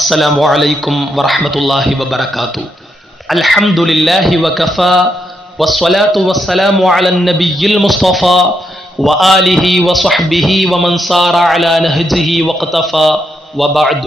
السلام عليكم ورحمة الله وبركاته الحمد لله وكفى والصلاة والسلام على النبي المصطفى وآله وصحبه ومن صار على نهجه واقتفى وبعد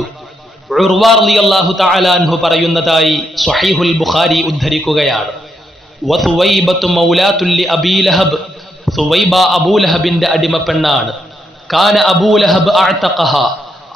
ഉർവാർ അള്ളാഹു താലാൻഹു പറയുന്നതായി സ്വഹീഹുൽ ബുഖാരി ഉദ്ധരിക്കുകയാണ് വസുവൈബത്തു മൗലാത്തുല്ലി അബീലഹബ് സുവൈബ അബൂലഹബിന്റെ അടിമപ്പെണ്ണാണ് കാന അബൂലഹബ് അഅ്തഖഹ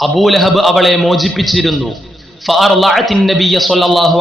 അബൂലഹബ് അവളെ മോചിപ്പിച്ചിരുന്നു.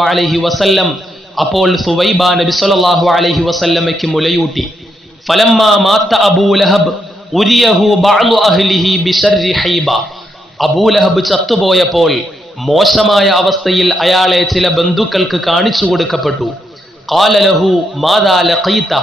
അലൈഹി വസല്ലം. അപ്പോൾ സുവൈബ നബി സ്വല്ലല്ലാഹു അലൈഹി വസല്ലമയ്ക്ക് മുലയൂട്ടി. ഫലമ്മ മാത്ത അബൂലഹബ് അബൂലഹബ് ചത്തുപോയപ്പോൾ മോശമായ അവസ്ഥയിൽ അയാളെ ചില ബന്ധുക്കൾക്ക് കാണിച്ചു കൊടുക്കപ്പെട്ടു. കാലലഹു മാതാ ലഖീത?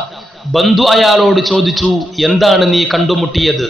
ബന്ധു അയാളോട് ചോദിച്ചു എന്താണ് നീ കണ്ടുമുട്ടിയത്?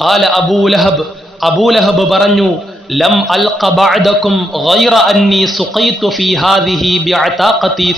കാല അബൂലഹബ് അബൂലഹബ് പറഞ്ഞു ലം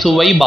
സുവൈബ.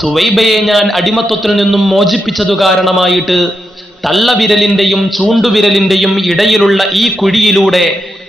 സുവൈബയെ ഞാൻ അടിമത്വത്തിൽ നിന്നും മോചിപ്പിച്ചതു കാരണമായിട്ട് തള്ളവിരലിന്റെയും ചൂണ്ടുവിരലിന്റെയും ഇടയിലുള്ള ഈ കുഴിയിലൂടെ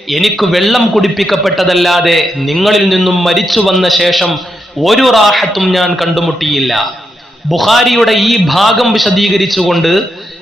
എനിക്ക് വെള്ളം കുടിപ്പിക്കപ്പെട്ടതല്ലാതെ നിങ്ങളിൽ നിന്നും മരിച്ചു വന്ന ശേഷം ഒരു റാഹത്തും ഞാൻ കണ്ടുമുട്ടിയില്ല. ബുഖാരിയുടെ ഈ ഭാഗം വിശദീകരിച്ചുകൊണ്ട്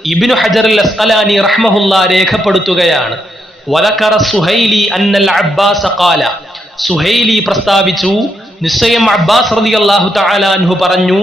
ഇബിനു ഹജറുൽ അസ്കലാനി റഹ്മഹുല്ല രേഖപ്പെടുത്തുകയാണ്. വലക്കറ സുഹൈലി അന്നൽ അബ്ബാസ് ഖാല. സുഹൈലി പ്രസ്താവിച്ചു നിശ്ചയം അബ്ബാസ് റതി തആല അൻഹു പറഞ്ഞു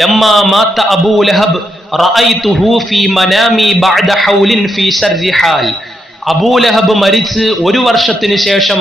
ലമ്മ മാത്ത അബൂ ലഹബ് റഅയ്തുഹു ഫീ മനാമി ബഅദ ഹൗലിൻ ഫീ ശർരി ഹാൽ. അബൂ ലഹബ് മരിച്ച് ഒരു വർഷത്തിന് ശേഷം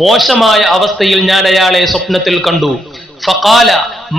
മോശമായ അവസ്ഥയിൽ ഞാൻ അയാളെ സ്വപ്നത്തിൽ കണ്ടു. ഫഖാല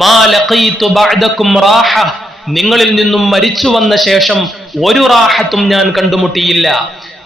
മാ ലഖീതു ബഅദകും റാഹ. നിങ്ങളിൽ നിന്നും മരിച്ചു വന്ന ശേഷം ഒരു റാഹത്തും ഞാൻ കണ്ടുമുട്ടിയില്ല.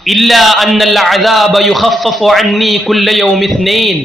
ഇല്ല അന്നൽ അദാബ യുഖഫഫു അന്നി കുല്ല യൗമി ഇത്നൈൻ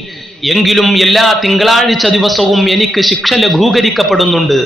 എങ്കിലും എല്ലാ തിങ്കളാഴ്ച ദിവസവും എനിക്ക് ശിക്ഷ ലഘൂകരിക്കപ്പെടുന്നുണ്ട്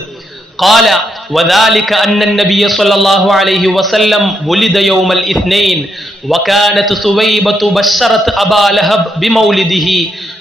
قال وذلك أن النبي صلى الله عليه وسلم ولد يوم الاثنين وكانت ثويبة بشرت أبا لهب بمولده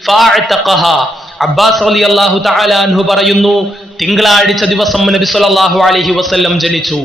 فاعتقها അബ്ബാസ് അലി അള്ളാഹു അൻഹു പറയുന്നു തിങ്കളാഴ്ച ദിവസം നബി സല്ലല്ലാഹു അലൈഹി വസല്ലം ജനിച്ചു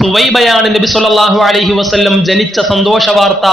സുവൈബയാണ് നബി സല്ലല്ലാഹു അലൈഹി വസല്ലം ജനിച്ച സന്തോഷ വാർത്ത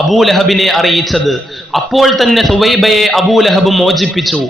അബൂലഹബിനെ അറിയിച്ചത്. അപ്പോൾ തന്നെ സുവൈബയെ അബൂലഹബ് മോചിപ്പിച്ചു.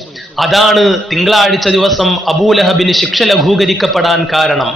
അതാണ് തിങ്കളാഴ്ച ദിവസം അബൂലഹബിന് ശിക്ഷ ലഘൂകരിക്കപ്പെടാൻ കാരണം.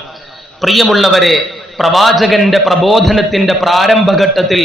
പ്രിയമുള്ളവരെ പ്രവാചകന്റെ പ്രബോധനത്തിന്റെ പ്രാരംഭഘട്ടത്തിൽ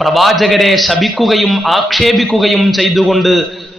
പ്രവാചകരെ ശപിക്കുകയും ആക്ഷേപിക്കുകയും ചെയ്തുകൊണ്ട്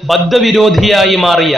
ബദ്ധവിരോധിയായി മാറിയ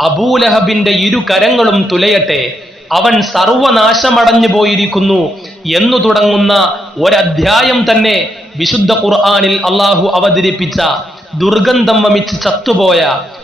അബൂലഹബിന്റെ ഇരു കരങ്ങളും തുലയട്ടെ. അവൻ സർവനാശമടഞ്ഞു പോയിരിക്കുന്നു എന്നു തുടങ്ങുന്ന ഒരധ്യായം തന്നെ വിശുദ്ധ ഖുർആാനിൽ അള്ളാഹു അവതരിപ്പിച്ച ദുർഗന്ധം വമിച്ച് ചത്തുപോയ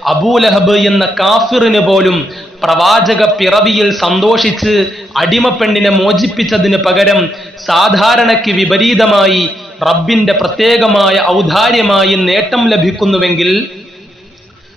അബൂലഹബ് എന്ന കാഫിറിന് പോലും പ്രവാചക പിറവിയിൽ സന്തോഷിച്ച് അടിമപ്പെണ്ണിനെ മോചിപ്പിച്ചതിന് പകരം സാധാരണയ്ക്ക് വിപരീതമായി റബ്ബിന്റെ പ്രത്യേകമായ ഔദാര്യമായി നേട്ടം ലഭിക്കുന്നുവെങ്കിൽ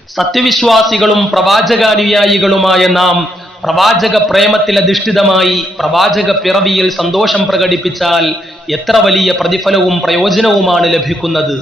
സത്യവിശ്വാസികളും പ്രവാചകാനുയായികളുമായ നാം പ്രവാചക പ്രേമത്തിൽ അധിഷ്ഠിതമായി പ്രവാചക പിറവിയിൽ സന്തോഷം പ്രകടിപ്പിച്ചാൽ എത്ര വലിയ പ്രതിഫലവും പ്രയോജനവുമാണ് ലഭിക്കുന്നത്.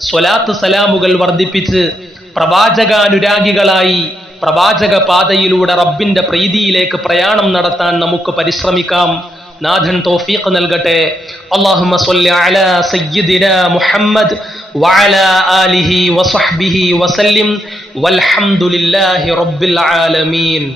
സ്വലാത്ത് സലാമുകൾ വർദ്ധിപ്പിച്ച് പ്രവാചകാനുരാഗികളായി പ്രവാചക പാതയിലൂടെ റബ്ബിന്റെ പ്രീതിയിലേക്ക് പ്രയാണം നടത്താൻ നമുക്ക് പരിശ്രമിക്കാം. നാഥൻ തോഫീഖ് നൽകട്ടെ. അള്ളാഹുമ്മ സ്വല്ലി അലാ സയ്യിദിന മുഹമ്മദ് വഅലാ ആലിഹി വസഹ്ബിഹി വസല്ലിം. വൽഹംദുലില്ലാഹി റബ്ബിൽ ആലമീൻ.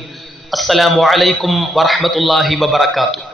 അസ്സലാമു അലൈക്കും വറഹ്മത്തുള്ളാഹി വബറകാതുഹു.